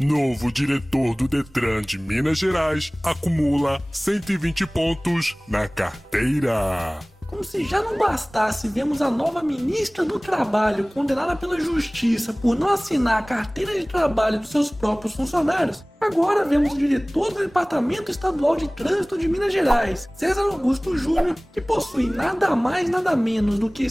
Novo diretor do Detran de Minas Gerais acumula 120 pontos na carteira. Como se já não bastasse, vemos a nova ministra do Trabalho condenada pela Justiça por não assinar a carteira de trabalho dos seus próprios funcionários. Agora vemos o diretor do Departamento Estadual de Trânsito de Minas Gerais, César Augusto Júnior, que possui nada mais nada menos do que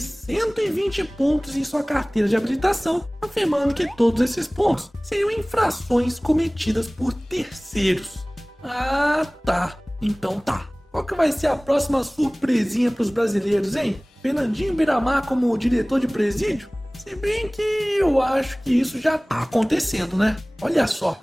120 pontos em sua carteira de habilitação, afirmando que todos esses pontos seriam infrações cometidas por terceiros. Ah, tá. Então tá. Qual que vai ser a próxima surpresinha para os brasileiros, hein? Fernandinho Biramar como diretor de presídio? Se bem que eu acho que isso já tá acontecendo, né? Olha só.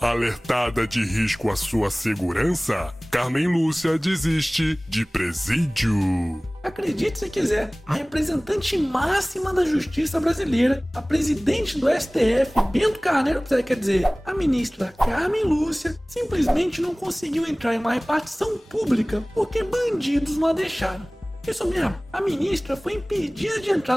Alertada de risco à sua segurança, Carmen Lúcia desiste de presídio. Acredite se quiser, a representante máxima da justiça brasileira, a presidente do STF, Bento Carneiro, quer dizer, a ministra Carmen Lúcia, simplesmente não conseguiu entrar em uma repartição pública porque bandidos não a deixaram. Isso mesmo, a ministra foi impedida de entrar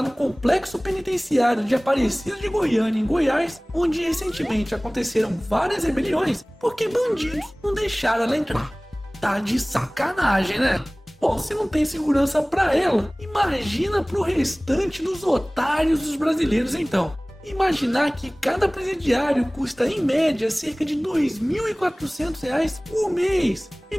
no complexo penitenciário de Aparecida de Goiânia, em Goiás, onde recentemente aconteceram várias rebeliões, porque bandidos não deixaram ela entrar. Tá de sacanagem, né? Bom, se não tem segurança para ela, imagina pro restante dos otários dos brasileiros então. Imaginar que cada presidiário custa em média cerca de R$ 2.400 por mês. E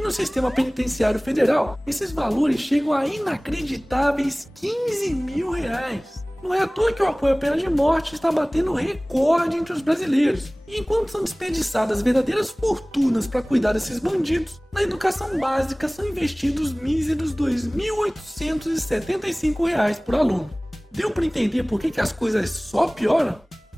no sistema penitenciário federal, esses valores chegam a inacreditáveis 15 mil reais. Não é à toa que o apoio à pena de morte está batendo recorde entre os brasileiros. E enquanto são desperdiçadas verdadeiras fortunas para cuidar desses bandidos, na educação básica são investidos míseros R$ 2.875 por aluno. Deu para entender por que, que as coisas só pioram?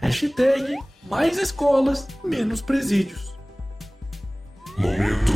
Hashtag mais escolas, menos presídios. Momento.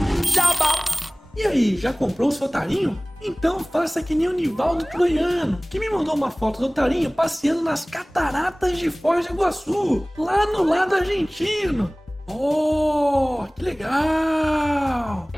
E aí, já comprou o seu tarinho? Então faça que nem o Nivaldo Troiano, que me mandou uma foto do tarinho passeando nas cataratas de Foz do Iguaçu, lá no lado argentino. Oh, que legal!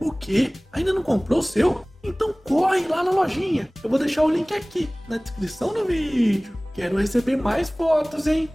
O quê? Ainda não comprou o seu? Então corre lá na lojinha. Eu vou deixar o link aqui na descrição do vídeo. Quero receber mais fotos, hein?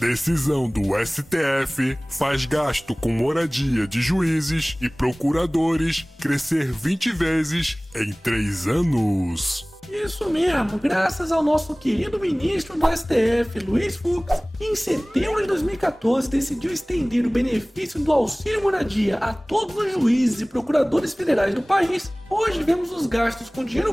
Decisão do STF faz gasto com moradia de juízes e procuradores crescer 20 vezes em 3 anos. Isso mesmo, graças ao nosso querido ministro do STF, Luiz Fux, que em setembro de 2014 decidiu estender o benefício do auxílio moradia a todos os juízes e procuradores federais do país, hoje vemos os gastos com dinheiro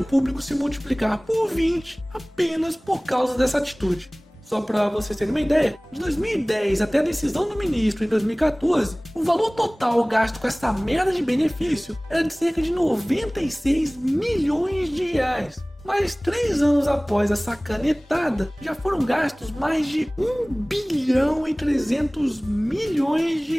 público se multiplicar por 20 apenas por causa dessa atitude. Só para vocês terem uma ideia, de 2010 até a decisão do ministro em 2014, o valor total gasto com essa merda de benefício era de cerca de 96 milhões de reais. Mas três anos após essa canetada, já foram gastos mais de 1 bilhão e 300 milhões de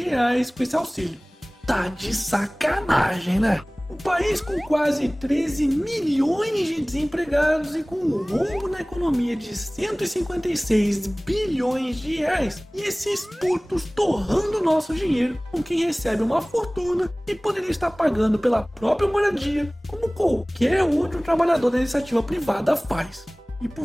reais com esse auxílio. Tá de sacanagem, né? O país com quase 13 milhões de desempregados e com um rombo na economia de 156 bilhões de reais. E esses putos torrando nosso dinheiro com quem recebe uma fortuna e poderia estar pagando pela própria moradia, como qualquer outro trabalhador da iniciativa privada faz. E por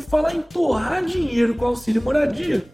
falar em torrar dinheiro com auxílio moradia,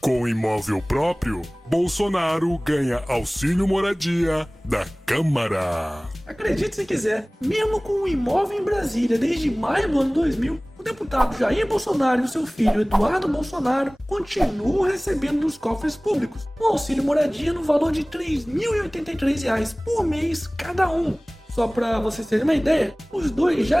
com imóvel próprio, Bolsonaro ganha auxílio moradia da Câmara. Acredite se quiser, mesmo com um imóvel em Brasília desde maio do ano 2000, o deputado Jair Bolsonaro e seu filho Eduardo Bolsonaro continuam recebendo dos cofres públicos um auxílio moradia no valor de R$ 3.083 por mês cada um. Só para vocês terem uma ideia, os dois já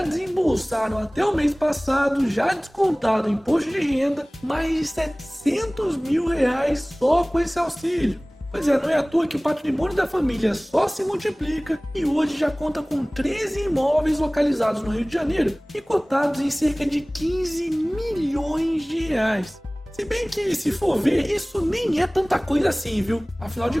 desembolsaram até o mês passado, já descontado imposto de renda, mais de 700 mil reais só com esse auxílio. Pois é, não é à toa que o patrimônio da família só se multiplica e hoje já conta com 13 imóveis localizados no Rio de Janeiro e cotados em cerca de 15 milhões de reais. Se bem que, se for ver, isso nem é tanta coisa assim, viu? Afinal de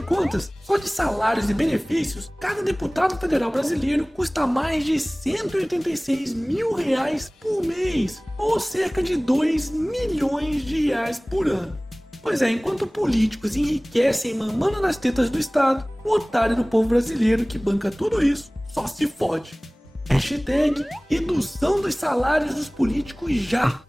contas, só de salários e benefícios, cada deputado federal brasileiro custa mais de 186 mil reais por mês, ou cerca de 2 milhões de reais por ano. Pois é, enquanto políticos enriquecem mamando nas tetas do Estado, o otário do povo brasileiro que banca tudo isso só se fode. Hashtag redução dos salários dos políticos já.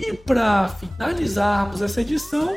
E para finalizarmos essa edição,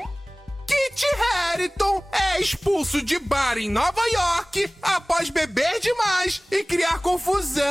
Kit Harington é expulso de bar em Nova York após beber demais e criar confusão.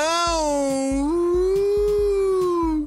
Uh!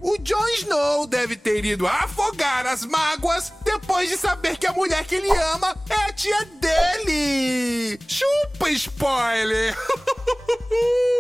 O Jon Snow deve ter ido afogar as mágoas depois de saber que a mulher que ele ama é a tia dele. Chupa spoiler!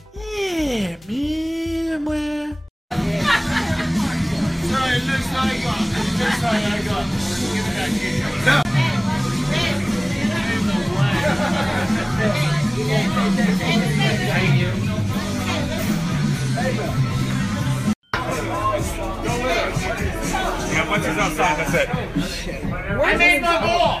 Made my goal.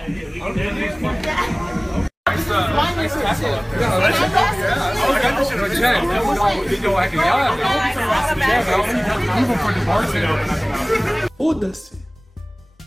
Foda-se.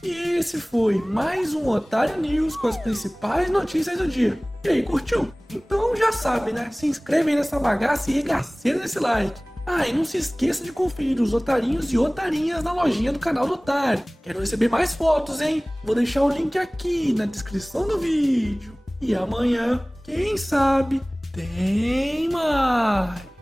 E esse foi mais um Otário News com as principais notícias do dia. E aí, curtiu? Então já sabe, né? Se inscreve aí nessa bagaça e regaceira nesse like. Ah, e não se esqueça de conferir os otarinhos e otarinhas na lojinha do canal do Otário. Quero receber mais fotos, hein? Vou deixar o link aqui na descrição do vídeo. E amanhã, quem sabe, tem mais.